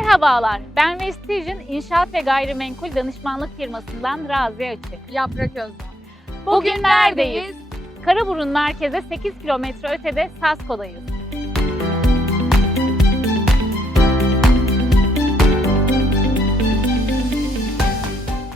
Merhabalar, ben Vestige'in inşaat ve gayrimenkul danışmanlık firmasından Raziye Açık. Yaprak Özlem. Bugün neredeyiz? Karaburun merkeze 8 kilometre ötede Sasko'dayız.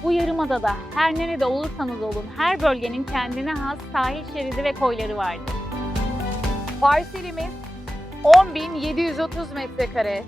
Bu yarımadada her nerede olursanız olun her bölgenin kendine has sahil şeridi ve koyları vardır. Parselimiz 10.730 metrekare,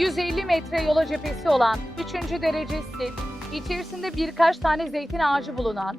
150 metre yola cephesi olan 3. derece sit, içerisinde birkaç tane zeytin ağacı bulunan,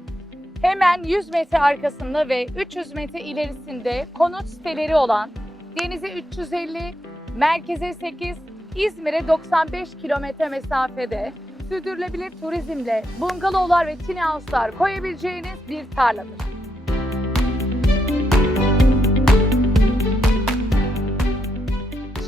hemen 100 metre arkasında ve 300 metre ilerisinde konut siteleri olan, denize 350, merkeze 8, İzmir'e 95 kilometre mesafede sürdürülebilir turizmle bungalovlar ve tiny house'lar koyabileceğiniz bir tarladır.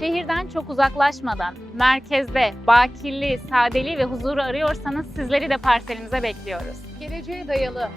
Şehirden çok uzaklaşmadan, merkezde bakirliği, sadeliği ve huzuru arıyorsanız sizleri de parselimize bekliyoruz. Geleceğe dayalı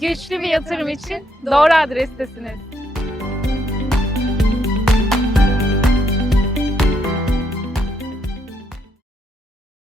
Güçlü bir yatırım için doğru adrestesiniz.